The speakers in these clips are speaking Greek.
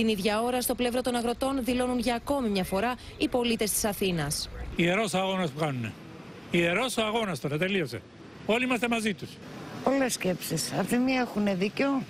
Την ίδια ώρα, στο πλευρό των αγροτών, δηλώνουν για ακόμη μια φορά οι πολίτες της Αθήνας. Ιερός αγώνας που κάνουν. Ιερός ο αγώνας τώρα, τελείωσε. Όλοι είμαστε μαζί τους. Πολλές σκέψεις. Απ' τη μία έχουν δίκιο.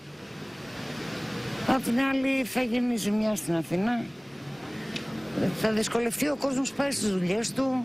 Απ' την άλλη θα γίνει ζημιά στην Αθήνα. Θα δυσκολευτεί ο κόσμος που πάει στις δουλειές του.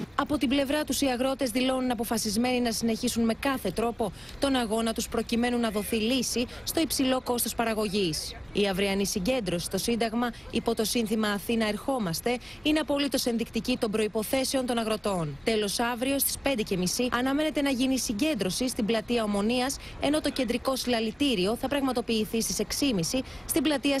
Από την πλευρά τους, οι αγρότες δηλώνουν αποφασισμένοι να συνεχίσουν με κάθε τρόπο τον αγώνα τους προκειμένου να δοθεί λύση στο υψηλό κόστος παραγωγής. Η αυριανή συγκέντρωση στο Σύνταγμα υπό το σύνθημα Αθήνα Ερχόμαστε είναι απολύτως ενδεικτική των προποθέσεων των αγροτών. Τέλος, αύριο στις 5.30 αναμένεται να γίνει συγκέντρωση στην πλατεία Ομονίας, ενώ το κεντρικό συλλαλητήριο θα πραγματοποιηθεί στις 6.30 στην πλατεία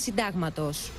Συντάγματος.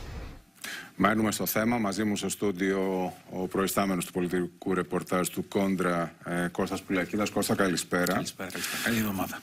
Μένουμε στο θέμα. Μαζί μου στο στούντιο ο προϊστάμενος του πολιτικού ρεπορτάζ του Κόντρα, ε, Κώστας Πουλιακίδας. Κώστα, καλησπέρα. Καλησπέρα, καλησπέρα. Καλή εβδομάδα.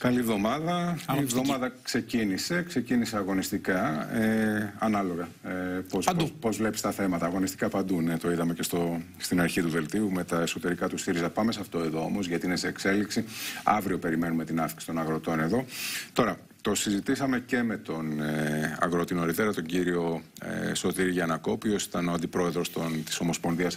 Καλή εβδομάδα. Η εβδομάδα ξεκίνησε, ξεκίνησε αγωνιστικά, ε, ανάλογα. Ε, πώς, πώς, πώς βλέπεις τα θέματα, αγωνιστικά παντού, ναι, το είδαμε και στο, στην αρχή του δελτίου με τα εσωτερικά του ΣΥΡΙΖΑ. Πάμε σε αυτό εδώ όμως, γιατί είναι σε εξέλιξη. Αύριο περιμένουμε την αύξηση των αγροτών εδώ. Τώρα, το συζητήσαμε και με τον ε, αγρότη νωρίτερα, τον κύριο ε, Σωτήρη Γιανακόπη, ήταν ο αντιπρόεδρος των, της Ομοσπονδίας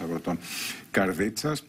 Αγροτών Καρδίτσας.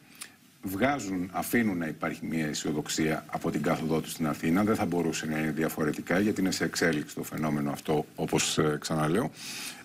Βγάζουν, αφήνουν να υπάρχει μια αισιοδοξία από την κάθοδό τους στην Αθήνα. Δεν θα μπορούσε να είναι διαφορετικά, γιατί είναι σε εξέλιξη το φαινόμενο αυτό, όπως ε, ξαναλέω.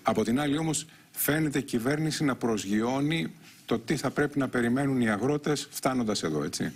Από την άλλη όμως φαίνεται η κυβέρνηση να προσγειώνει το τι θα πρέπει να περιμένουν οι αγρότες φτάνοντας εδώ, έτσι.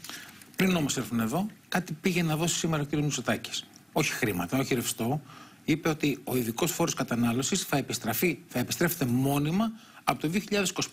Πριν όμως έρθουν εδώ, κάτι πήγε να δώσει σήμερα ο κ. Μητσοτάκης όχι χρήματα, όχι ρευστό, είπε ότι ο ειδικός φόρος κατανάλωσης θα επιστραφεί, θα επιστρέφεται μόνιμα από το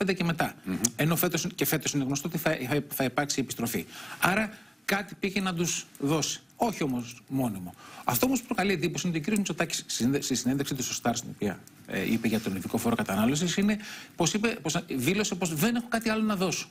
2025 και μετά. Mm -hmm. Ενώ φέτος, και φέτος είναι γνωστό ότι θα, θα υπάρξει επιστροφή. Άρα κάτι πήγε να τους δώσει. Όχι όμως μόνιμο. Αυτό όμως που προκαλεί εντύπωση είναι ότι ο κ. Μητσοτάκης στη συνέντευξη του στο Σταρ, στην οποία ε, είπε για τον ειδικό φόρο κατανάλωσης, είναι πως πως δήλωσε πως δεν έχω κάτι άλλο να δώσω.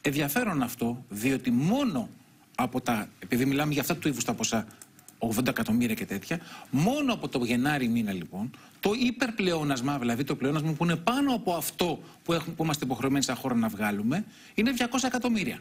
Ενδιαφέρον αυτό, διότι μόνο από τα. Επειδή μιλάμε για αυτά του είδους τα ποσά 80 εκατομμύρια και τέτοια. Μόνο από το Γενάρη μήνα λοιπόν, το υπερπλεόνασμα, δηλαδή το πλεόνασμα που είναι πάνω από αυτό που, έχουμε, που είμαστε υποχρεωμένοι σαν χώρα να βγάλουμε, είναι 200 εκατομμύρια.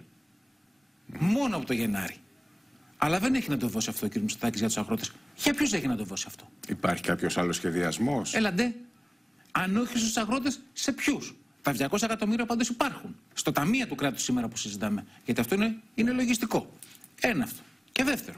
Μόνο από το Γενάρη. Αλλά δεν έχει να το δώσει αυτό ο κ. Μητσοτάκης για τους αγρότες. Για ποιους έχει να το δώσει αυτό; Υπάρχει κάποιος άλλος σχεδιασμός; Έλαντε. Αν όχι στους αγρότες, σε ποιους; Τα 200 εκατομμύρια πάντως υπάρχουν. Στο ταμείο του κράτους σήμερα που συζητάμε. Γιατί αυτό είναι, είναι λογιστικό. Ένα αυτό. Και δεύτερο.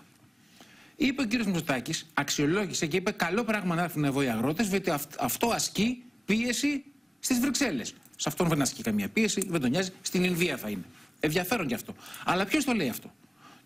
Είπε ο κ. Μητσοτάκη, αξιολόγησε και είπε: Καλό πράγμα να έρθουν εδώ οι αγρότες, διότι αυτό ασκεί πίεση στις Βρυξέλλες. Σε αυτόν δεν ασκεί καμία πίεση, δεν τον νοιάζει. Στην Ινδία θα είναι. Ενδιαφέρον κι αυτό. Αλλά ποιος το λέει αυτό;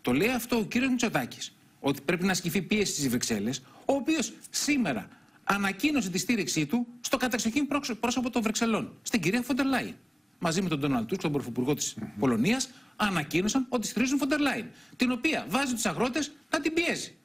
Το λέει αυτό ο κ. Μητσοτάκης. Ότι πρέπει να ασκηθεί πίεση στις Βρυξέλλες, ο οποίος σήμερα ανακοίνωσε τη στήριξή του στο κατεξοχήν πρόσωπο των Βρυξελλών, στην κυρία φον ντερ Λάιεν. Μαζί με τον Ντόναλτ Τουσκ, τον πρωθυπουργό της μμ Πολωνίας, ανακοίνωσαν ότι στηρίζουν φον ντερ Λάιεν. Την οποία βάζει τους αγρότες να την πιέζει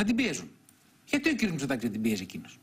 να την πιέζουν. Γιατί ο κ. Μητσοτάκης δεν την πιέζει εκείνος;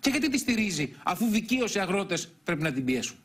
Και γιατί τη στηρίζει, αφού δικαίως οι αγρότες πρέπει να την πιέσουν;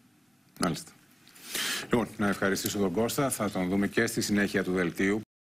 Μάλιστα. Λοιπόν, να ευχαριστήσω τον Κώστα. Θα τον δούμε και στη συνέχεια του δελτίου.